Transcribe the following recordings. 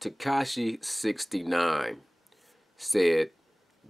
Tekashi69 said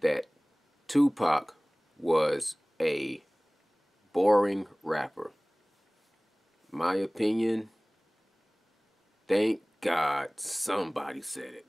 that Tupac was a boring rapper. My opinion, thank God somebody said it.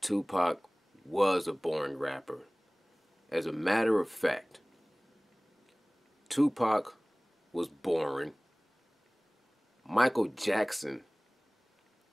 Tupac was a boring rapper. As a matter of fact, Tupac was boring. Michael Jackson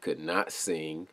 could not sing.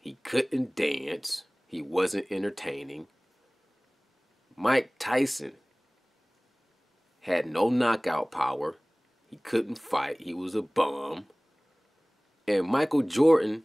He couldn't dance. He wasn't entertaining. Mike Tyson had no knockout power. He couldn't fight. He was a bum. And Michael Jordan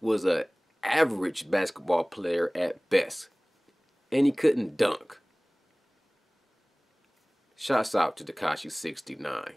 was an average basketball player at best. And he couldn't dunk. Shouts out to Tekashi69.